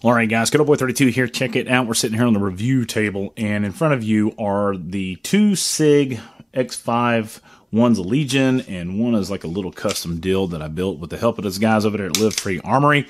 All right, guys, Kotaboy 32 here. Check it out. We're sitting here on the review table, and in front of you are the two SIG X5. One's a Legion, and one is like a little custom deal that I built with the help of those guys over there at Live Free Armory.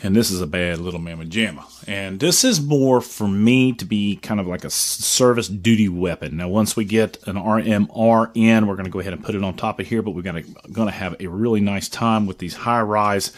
And this is a bad little mamma jamma. And this is more for me to be kind of like a service duty weapon. Now, once we get an RMR in, we're going to go ahead and put it on top of here, but we're going to, going to have a really nice time with these high rise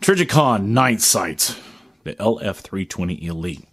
Trijicon night sights, the LF320 Elite.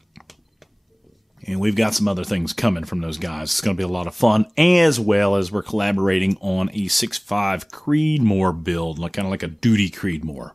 And we've got some other things coming from those guys. It's going to be a lot of fun, as well as we're collaborating on a 6.5 Creedmoor build, like kind of like a duty Creedmoor.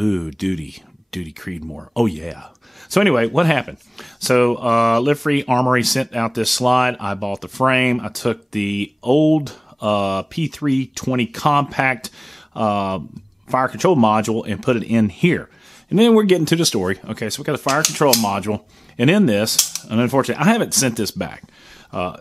Ooh, duty, duty Creedmoor. Oh yeah. So anyway, what happened? So uh, Live Free Armory sent out this slide. I bought the frame. I took the old uh, P320 compact uh, fire control module and put it in here. And then we're getting to the story. Okay, so we got a fire control module. And in this, and unfortunately, I haven't sent this back. Uh,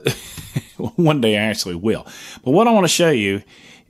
one day I actually will. But what I want to show you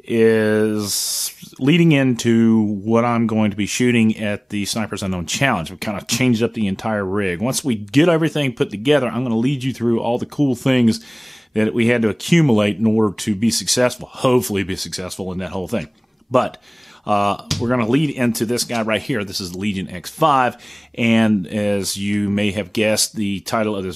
is leading into what I'm going to be shooting at the Snipers Unknown Challenge. We kind of changed up the entire rig. Once we get everything put together, I'm going to lead you through all the cool things that we had to accumulate in order to be successful, hopefully be successful in that whole thing. But uh, we're going to lead into this guy right here. This is Legion X5. And as you may have guessed, the title of this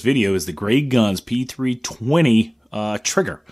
video is the Grayguns P320 uh, trigger.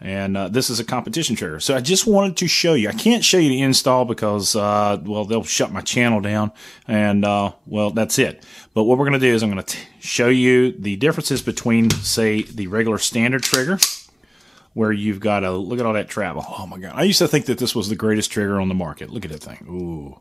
And uh, this is a competition trigger. So I just wanted to show you. I can't show you the install because, uh, well, they'll shut my channel down. And, uh, well, that's it. But what we're going to do is I'm going to show you the differences between, say, the regular standard trigger where you've got a look at all that travel. Oh my god! I used to think that this was the greatest trigger on the market. Look at that thing. Ooh,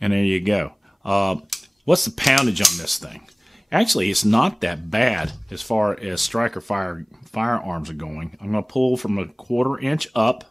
and there you go. Uh, what's the poundage on this thing? Actually, it's not that bad as far as striker fire firearms are going. I'm going to pull from a quarter inch up,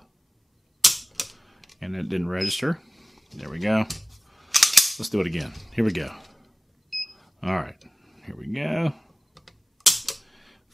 and it didn't register. There we go. Let's do it again. Here we go. All right, here we go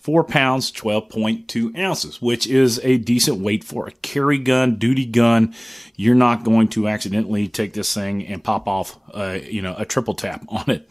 four pounds, 12.2 ounces, which is a decent weight for a carry gun, duty gun. You're not going to accidentally take this thing and pop off, uh, you know, a triple tap on it.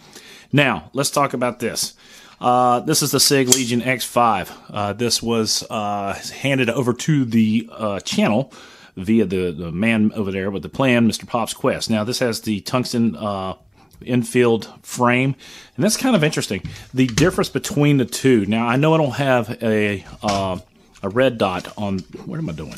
Now, let's talk about this. Uh, this is the SIG Legion X5. Uh, this was uh, handed over to the uh, channel via the, the man over there with the plan, Mr. Pop's Quest. Now, this has the tungsten uh, infield frame. And that's kind of interesting. The difference between the two. Now, I know I don't have a, uh, a red dot on, what am I doing?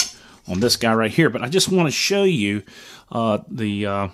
On this guy right here, but I just want to show you uh, the uh,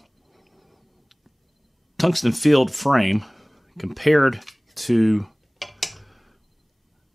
tungsten field frame compared to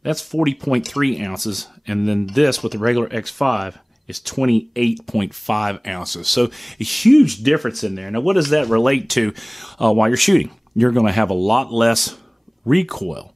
that's 40.3 ounces, and then this with the regular X5 is 28.5 ounces. So a huge difference in there. Now, what does that relate to uh, while you're shooting? You're going to have a lot less recoil,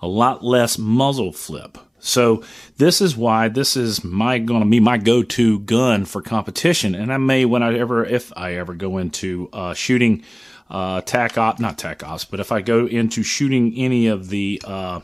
a lot less muzzle flip. So this is why this is my going to be my go-to gun for competition. And I may, when I ever, if I ever go into uh, shooting uh, tac op, not tac ops, but if I go into shooting any of the uh,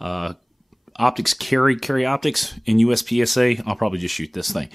uh optics carry carry optics in USPSA, I'll probably just shoot this thing.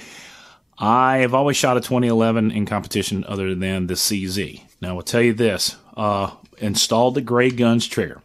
I have always shot a 2011 in competition other than the CZ. Now, I'll tell you this uh, installed the Grayguns trigger.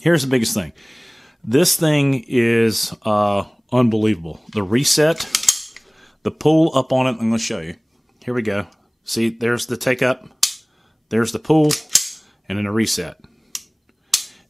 Here's the biggest thing this thing is uh, unbelievable. The reset, the pull up on it, I'm going to show you. Here we go. See, there's the take up, there's the pull, and then a reset.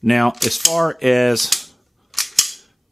Now, as far as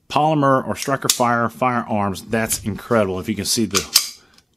polymer or striker fire firearms, that's incredible. If you can see the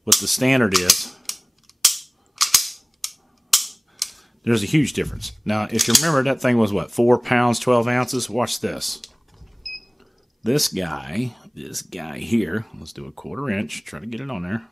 what the standard is, there's a huge difference. Now, if you remember, that thing was what four pounds, twelve ounces. Watch this. This guy, this guy here. Let's do a quarter inch. Try to get it on there.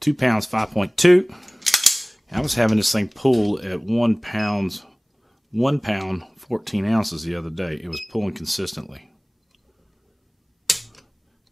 Two pounds, five point two. I was having this thing pull at one pound, one pound 14 ounces the other day. It was pulling consistently.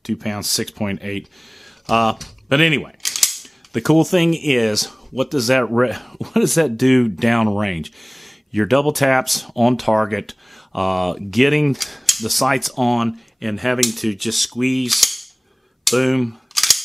Two pounds, 6.8. Uh, but anyway, the cool thing is, what does that what does that do downrange? Your double taps on target, uh, getting the sights on, and having to just squeeze, boom,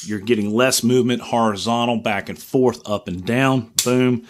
You're getting less movement, horizontal, back and forth, up and down. Boom.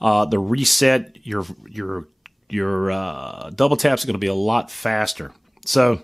Uh, the reset, your your your uh, double taps are going to be a lot faster. So,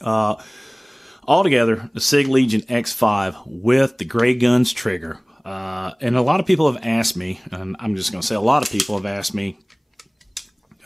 uh, altogether, the Sig Legion X5 with the Grayguns trigger. Uh, and a lot of people have asked me, and I'm just going to say a lot of people have asked me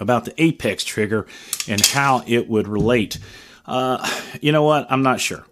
about the Apex trigger and how it would relate. Uh, you know what? I'm not sure.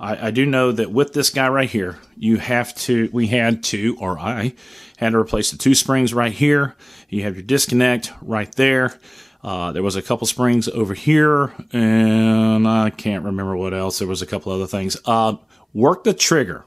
I, I, do know that with this guy right here, you have to, we had to, or I had to replace the two springs right here. You have your disconnect right there. Uh, there was a couple springs over here, and I can't remember what else. There was a couple other things. Uh, work the trigger.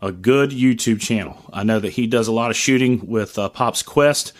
A good YouTube channel. I know that he does a lot of shooting with uh, Pop's Quest,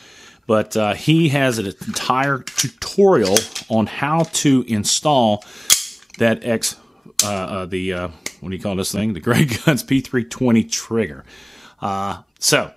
but uh, he has an entire tutorial on how to install that X uh, uh, the uh, what do you call this thing? The Grey Guns P320 trigger. Uh, so,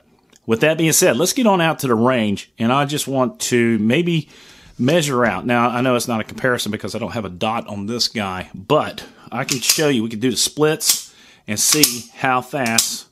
with that being said, let's get on out to the range, and I just want to maybe measure out. Now, I know it's not a comparison because I don't have a dot on this guy, but I can show you. We can do the splits and see how fast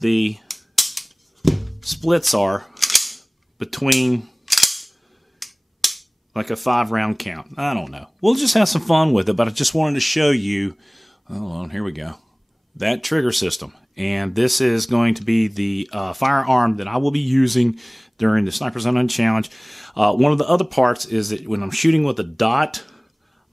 the splits are between like a five round count. I don't know. We'll just have some fun with it, but I just wanted to show you. Hold on, here we go. That trigger system. And this is going to be the uh, firearm that I will be using during the Snipers Unknown Challenge. Uh, one of the other parts is that when I'm shooting with a dot,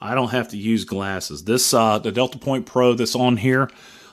I don't have to use glasses. This, uh, the Delta Point Pro that's on here,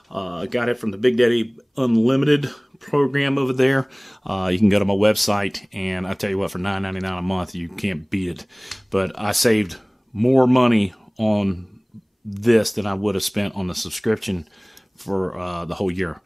uh, got it from the Big Daddy Unlimited program over there. Uh, you can go to my website, and I tell you what, for nine ninety nine a month, you can't beat it. But I saved more money on this than I would have spent on the subscription for uh, the whole year,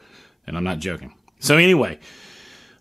and I'm not joking. So anyway,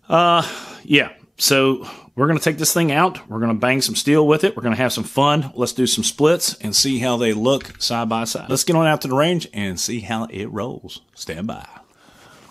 uh, yeah. So we're to take this thing out. We're to bang some steel with it. We're to have some fun. Let's do some splits and see how they look side by side. Let's get on out to the range and see how it rolls. Stand by.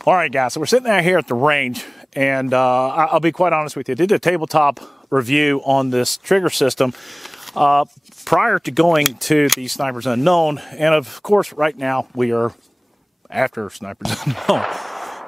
All right, guys, so we're sitting out here at the range, and uh, I'll be quite honest with you. I did a tabletop review on this trigger system uh, prior to going to the Snipers Unknown, and of course, right now we are after Snipers Unknown.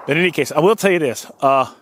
But in any case, I will tell you this. Uh,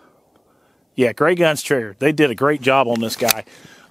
yeah, Grayguns Trigger. They did a great job on this guy.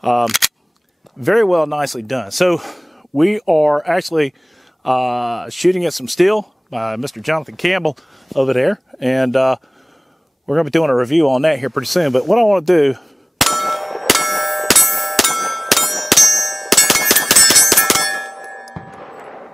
Um, very well, nicely done. So we are actually uh, shooting at some steel by Mr. Jonathan Campbell over there. And uh, we're going to be doing a review on that here pretty soon. But what I want to do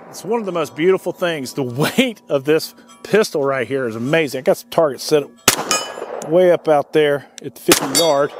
It's one of the most beautiful things. The weight of this pistol right here is amazing. I got some targets set up way up out there at the 50 yard.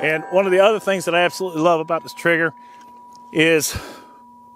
And one of the other things that I absolutely love about this trigger is,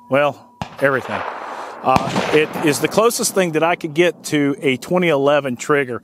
well, everything. Uh, it is the closest thing that I could get to a 2011 trigger.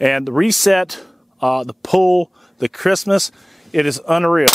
And the reset, uh, the pull, the Christmas, it is unreal.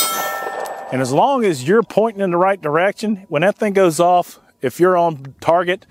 And as long as you're pointing in the right direction, when that thing goes off, if you're on target,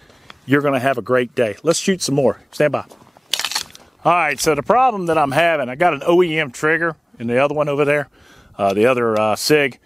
you're going to have a great day. Let's shoot some more. Stand by. All right, so the problem that I'm having, I got an OEM trigger in the other one over there, uh, the other uh, SIG.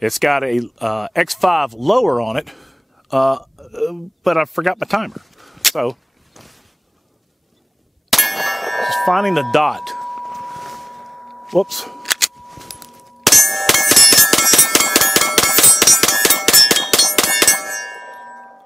It's got a uh, X5 lower on it, uh, but I forgot my timer. So, just finding the dot. Whoops.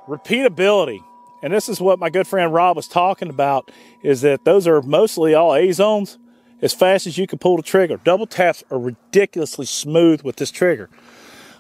Repeatability and this is what my good friend Rob was talking about, is that those are mostly all A zones, as fast as you can pull the trigger. Double taps are ridiculously smooth with this trigger.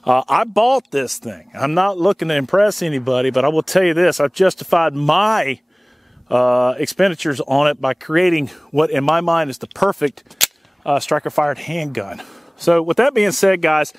Uh, I bought this thing. I'm not looking to impress anybody, but I will tell you this, I've justified my uh, expenditures on it by creating what in my mind is the perfect uh, striker fired handgun. So with that being said, guys,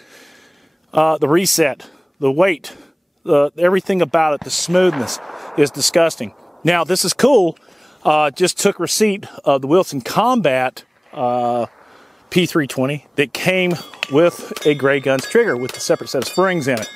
uh, the reset, the weight, uh, everything about it, the smoothness is disgusting. Now, this is cool. Uh, just took receipt of the Wilson Combat uh, P320 that came with a Grayguns trigger with a separate set of springs in it.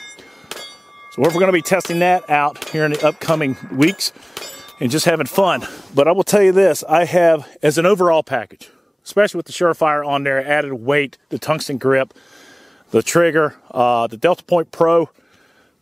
So we're going to be testing that out here in the upcoming weeks and just having fun. But I will tell you this, I have, as an overall package, especially with the Surefire on there, added weight, the tungsten grip, the trigger, uh, the Delta Point Pro,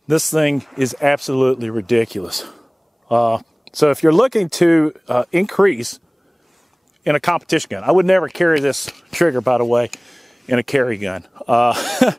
This thing is absolutely ridiculous. Uh, so if you're looking to uh, increase in a competition gun, I would never carry this trigger, by the way, in a carry gun. Uh,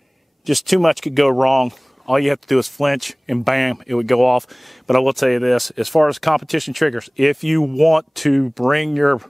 just too much could go wrong. All you have to do is flinch and bam, it would go off. But I will tell you this, as far as competition triggers, if you want to bring your,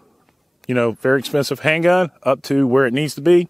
you know, very expensive handgun up to where it needs to be,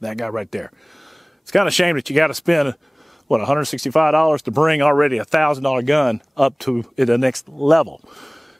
that guy right there. It's kind of a shame that you got to spend what $165 to bring already a thousand dollar gun up to the next level.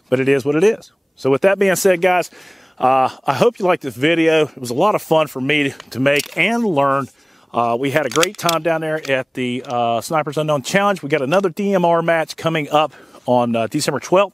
But it is what it is. So with that being said, guys, uh, I hope you liked this video. It was a lot of fun for me to make and learn. Uh, we had a great time down there at the uh, Snipers Unknown Challenge. We got another DMR match coming up on uh, December 12th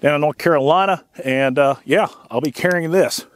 down in North Carolina. And uh, yeah, I'll be carrying this.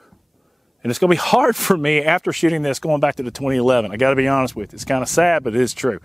And it's going to be hard for me after shooting this going back to the 2011. I got to be honest with you. It's kind of sad, but it is true.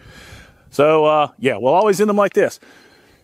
So uh, yeah, we'll always end them like this.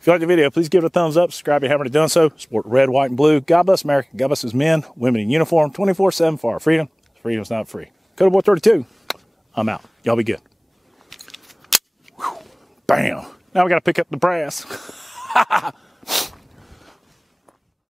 If you like the video, please give it a thumbs up. Subscribe if you haven't already done so. Support red, white, and blue. God bless America. God bless his men, women in uniform, 24-7 for our freedom. Freedom's not free. Kotaboy 32. I'm out. Y'all be good. Whew. Bam. Now we got to pick up the brass.